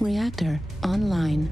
Reactor online.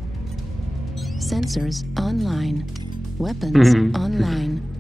Sensors online. Weapons Mhm. online.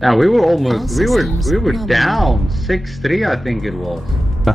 Now we were almost All we were we were nominal. down six three I think it was. Huh.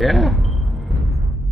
Yeah.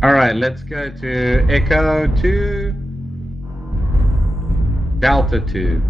All right, let's go to Echo two, Delta two.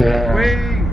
Wing.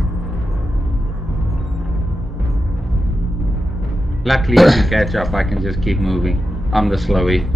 Luckily, if you catch up, I can just keep moving. I'm the slowy.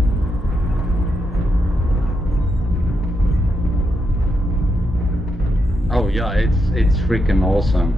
Oh yeah, it's it's freaking awesome.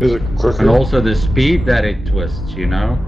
Is it quicker? And also the speed that it twists, you know?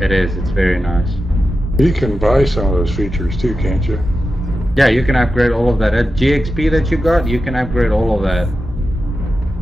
It is, it's very nice. You can buy some of those features too, can't you? Yeah, you can upgrade all of that. At GXP that you got, you can upgrade all of that.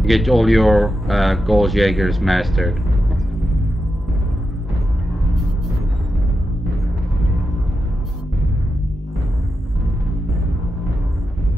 Get all your uh, Gauss Jaegers mastered.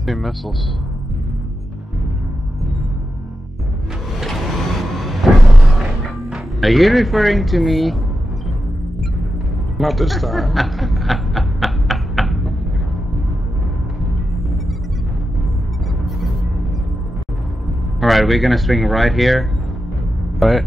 Two missiles. Are you referring to me? Not this time. Alright, we're gonna swing right here. Right.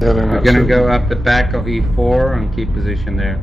yeah, We're gonna go up the back of E4 and keep position there.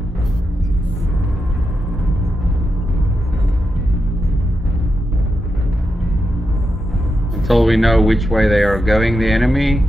Until we know which way they are going, the enemy.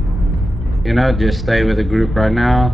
You know, just stay with the group right now.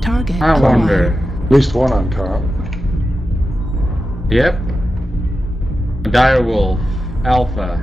Target I wonder. At least one on top. Yep. Direwolf, Alpha.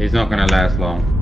He's not gonna last long.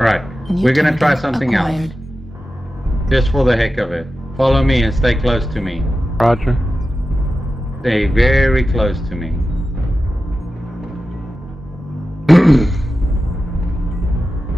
Alright, New we're gonna try something acquired. else. Just for the heck of it. Follow me and stay close to me. Roger. Stay very close to me.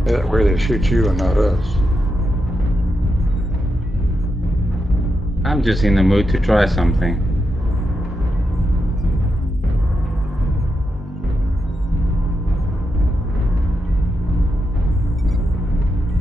That way they shoot you and not us. I'm just in the mood to try something.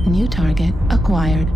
New target acquired.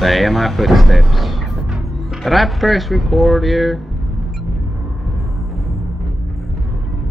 They hear my footsteps. Did I press record here?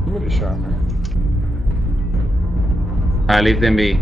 Somebody shot me. I leave them be.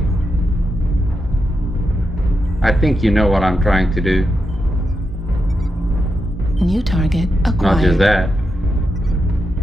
I think you know what I'm trying to do. New target acquired. Not just that.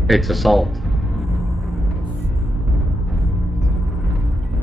It's assault.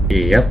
Yep.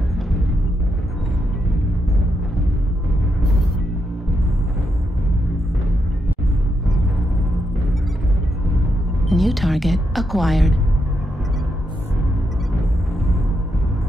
New target acquired.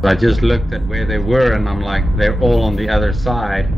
I just looked at where they were and I'm like, they're all on the other side.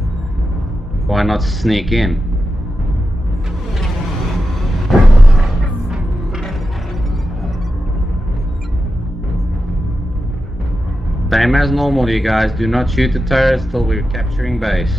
Why not sneak in? Same as normal, you guys. Do not shoot the turrets till we're capturing base.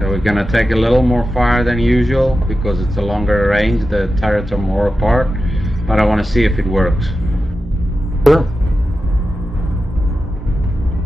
So we're gonna take a little more fire than usual because it's a longer range. The turrets are more apart, but I want to see if it works. Sure.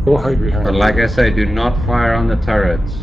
Go hide behind. But like I say, do not fire on the turrets.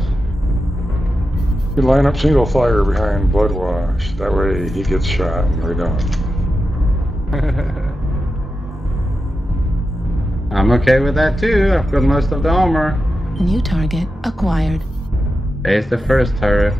You line up single fire behind Bloodwash. That way he gets shot and we don't. I'm okay with that too. I've got most of the armor. New target acquired. There's the first turret.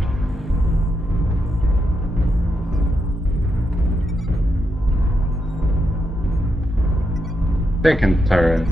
Second turret.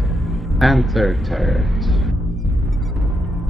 And third turret.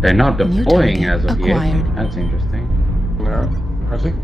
They're not deploying as of yet. That's interesting. No, I think,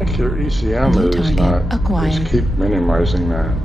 I think your ECM New is not, acquired. just keep minimizing that.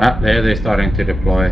Ah, there they're starting to deploy.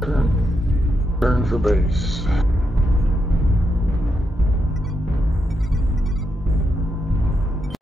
Turn, turn for base.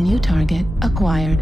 New target acquired.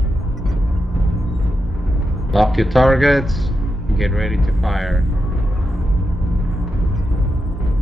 Lock your targets. Get ready to fire.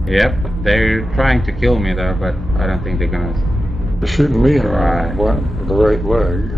Yep, they're trying to kill me though, but I don't think they're gonna. They're shooting me in Right. the, the right leg.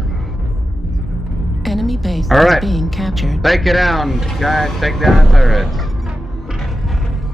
Enemy base All right. is being captured. Take it down, guys. Take down turrets.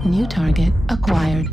New target acquired.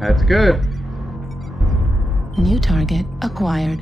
That's good. New target acquired.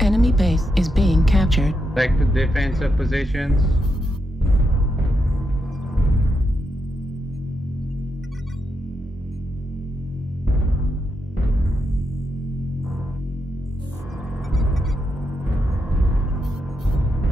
Enemy base is being captured. Take the defensive positions.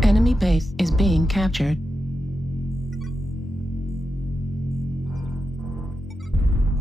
Enemy base is being captured.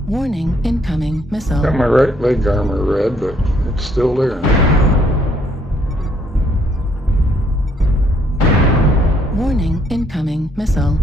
Warning, incoming missile. Got my right leg armor red, but it's still there. Warning, incoming missile.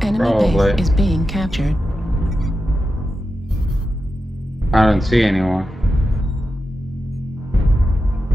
Enemy Probably. base is being captured. I don't see anyone.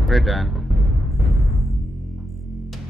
We're done.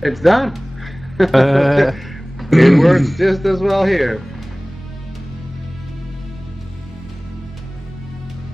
It's done. Uh. it works just as well here.